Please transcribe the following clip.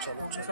走走